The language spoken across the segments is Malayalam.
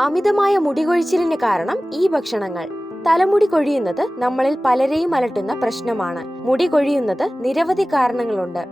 അമിതമായ മുടികൊഴിച്ചിലിന് കാരണം ഈ ഭക്ഷണങ്ങൾ. തലമുടി കൊഴിയുന്നത് നമ്മളിൽ പലരെയും അലട്ടുന്ന പ്രശ്നമാണ്. മുടി കൊഴിയുന്നത് നിരവധി കാരണങ്ങളുണ്ട്.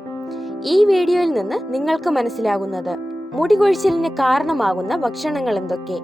ഈ വീഡിയോയിൽ നിന്ന് നിങ്ങൾക്ക് മനസ്സിലാകുന്നത്. മുടി കൊഴിച്ചിലിന് കാരണമാകുന്ന ഭക്ഷണങ്ങൾ എന്തൊക്കെ?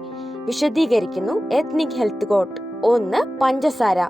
വിശദീകരിക്കുന്നു എത്നിക് ഹെൽത്ത് കോട്ട് ഒന്ന് പഞ്ചസാര.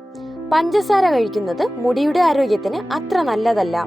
പഞ്ചസാര കഴിക്കുന്നത് മുടിയുടെ ആരോഗ്യത്തിന് അത്ര നല്ലതല്ല.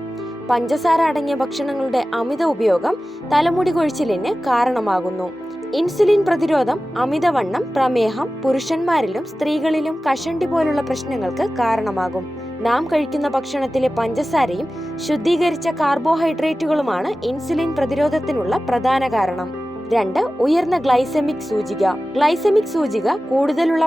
പഞ്ചസാര അടങ്ങിയ ഭക്ഷണങ്ങളുടെ അമിത ഉപയോഗം തലമുടി കൊഴിച്ചിലിന് കാരണമാകുന്നു. ഇൻസുലിൻ പ്രതിരോധം അമിതവണ്ണം പ്രമേഹം പുരുഷന്മാരിലും സ്ത്രീകളിലും കഷണ്ടി പോലുള്ള പ്രശ്നങ്ങൾക്ക് കാരണമാകും. നാം കഴിക്കുന്ന ഭക്ഷണത്തിലെ പഞ്ചസാരയും ശുദ്ധീകരിച്ച കാർബോഹൈഡ്രേറ്റുകളുമാണ് ഇൻസുലിൻ പ്രതിരോധത്തിനുള്ള പ്രധാന കാരണം. രണ്ട് ഉയർന്ന ഗ്ലൈസമിക് സൂചിക. ഗ്ലൈസമിക് സൂചിക കൂടുതലുള്ള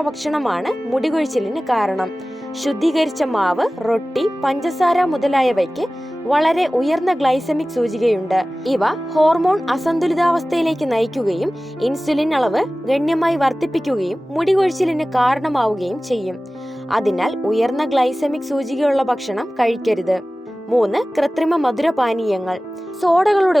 ഭക്ഷണമാണ് മുടികൊഴിച്ചിലിന് കാരണം. ശുദ്ധീകരിച്ച മാവ് റൊട്ടി പഞ്ചസാര മുതലായവയ്ക്ക് വളരെ ഉയർന്ന ഗ്ലൈസമിക് സൂചികയുണ്ട്. ഇവ ഹോർമോൺ അസന്തുലിതാവസ്ഥയിലേക്ക് നയിക്കുകയും ഇൻസുലിൻ അളവ് ഗണ്യമായി വർദ്ധിപ്പിക്കുകയും മുടികൊഴിച്ചിലിന് കാരണമാവുകയും ചെയ്യും. അതിനാൽ ഉയർന്ന ഗ്ലൈസമിക് സൂചികയുള്ള ഭക്ഷണം കഴിക്കരുത്. മൂന്ന് കൃത്രിമ മധുരപാനീയങ്ങൾ സോഡകളുടെ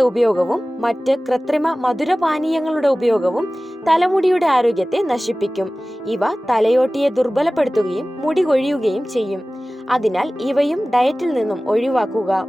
ഉപയോഗവും മറ്റ് കൃത്രിമ മധുരപാനീയങ്ങളുടെ ഉപയോഗവും തലമുടിയുടെ ആരോഗ്യത്തെ നശിപ്പിക്കും. ഇവ തലയോട്ടിയെ ദുർബലപ്പെടുത്തുകയും മുടി കൊഴിയുകയും ചെയ്യും. അതിനാൽ ഇവയും ഡയറ്റിൽ നിന്നും ഒഴിവാക്കുക.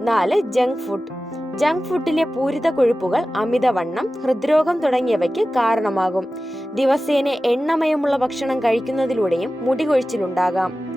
നാല് ജങ്ക് ഫുഡ്. ജങ്ക് ഫുഡിലെ പൂരിത കൊഴുപ്പുകൾ അമിതവണ്ണം ഹൃദ്രോഗം തുടങ്ങിയവയ്ക്ക് കാരണമാകും. ദിവസേന എണ്ണമയമുള്ള ഭക്ഷണം കഴിക്കുന്നതിലൂടെയും മുടി കൊഴിച്ചിലുണ്ടാകാം.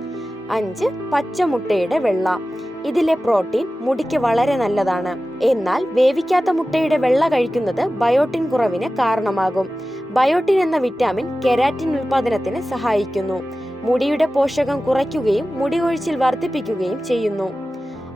അഞ്ച് പച്ചമുട്ടയുടെ വെള്ള. ഇതിലെ പ്രോട്ടീൻ മുടിക്ക് വളരെ നല്ലതാണ്. എന്നാൽ വേവിക്കാത്ത മുട്ടയുടെ വെള്ള കഴിക്കുന്നത് ബയോട്ടിൻ കുറവിന് കാരണമാകും. ബയോട്ടിൻ എന്ന വിറ്റാമിൻ കെരാറ്റിൻ ഉൽപാദനത്തിന് സഹായിക്കുന്നു. മുടിയുടെ പോഷകം കുറയ്ക്കുകയും മുടി കൊഴിച്ചിൽ വർദ്ധിപ്പിക്കുകയും ചെയ്യുന്നു.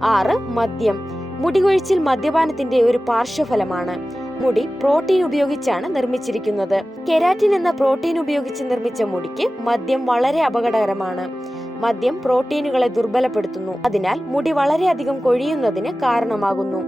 ആറ് മദ്യം. മുടി കൊഴിച്ചിൽ മദ്യപാനത്തിന്റെ ഒരു പാർശ്വഫലമാണ്. മുടി പ്രോട്ടീൻ ഉപയോഗിച്ചാണ് നിർമ്മിച്ചിരിക്കുന്നത്. കെരാറ്റിൻ എന്ന പ്രോട്ടീൻ ഉപയോഗിച്ച് നിർമ്മിച്ച മുടിക്ക് മദ്യം വളരെ അപകടകരമാണ്. മദ്യം പ്രോട്ടീനുകളെ ദുർബലപ്പെടുത്തുന്നു. അതിനാൽ മുടി വളരെയധികം കൊഴിയുന്നതിന് കാരണമാകുന്നു.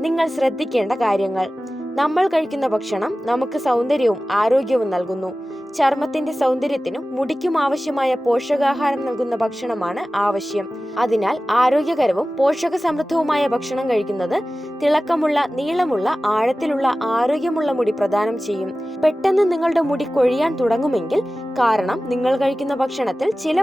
നിങ്ങൾ ശ്രദ്ധിക്കേണ്ട കാര്യങ്ങൾ. നമ്മൾ കഴിക്കുന്ന ഭക്ഷണം നമുക്ക് സൗന്ദര്യവും ആരോഗ്യവും നൽകുന്നു. ചർമ്മത്തിന്റെ സൗന്ദര്യത്തിനും മുടിക്കും ആവശ്യമായ പോഷകാഹാരം നൽകുന്ന ഭക്ഷണമാണ് ആവശ്യം. അതിനാൽ ആരോഗ്യകരവും പോഷക സമൃദ്ധവുമായ ഭക്ഷണം കഴിക്കുന്നത് തിളക്കമുള്ള നീളമുള്ള ആഴത്തിലുള്ള ആരോഗ്യമുള്ള മുടി പ്രദാനം ചെയ്യും. പെട്ടെന്ന് നിങ്ങളുടെ മുടി കൊഴിയാൻ തുടങ്ങുമെങ്കിൽ കാരണം നിങ്ങൾ കഴിക്കുന്ന ഭക്ഷണത്തിൽ ചില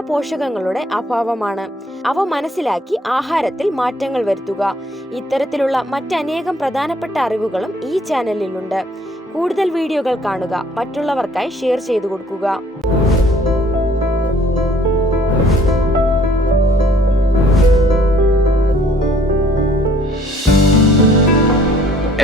പോഷകങ്ങളുടെ അഭാവമാണ്. അവ മനസ്സിലാക്കി ആഹാരത്തിൽ മാറ്റങ്ങൾ വരുത്തുക. ഇത്തരത്തിലുള്ള മറ്റനേകം പ്രധാനപ്പെട്ട അറിവുകളും ഈ ചാനലിലുണ്ട്. കൂടുതൽ വീഡിയോകൾ കാണുക മറ്റുള്ളവർക്കായി ഷെയർ ചെയ്തു കൊടുക്കുക.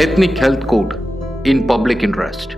Ethnic health code in public interest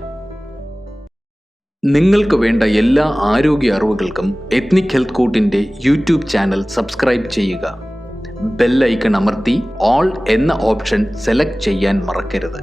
നിങ്ങൾക്ക് വേണ്ട എല്ലാ ആരോഗ്യ അറിവുകൾക്കും എത്നിക് ഹെൽത്ത് കോഡിന്റെ യൂട്യൂബ് ചാനൽ സബ്സ്ക്രൈബ് ചെയ്യുക. ബെൽ ഐക്കൺ അമർത്തി ഓൾ എന്ന ഓപ്ഷൻ സെലക്ട് ചെയ്യാൻ മറക്കരുത്.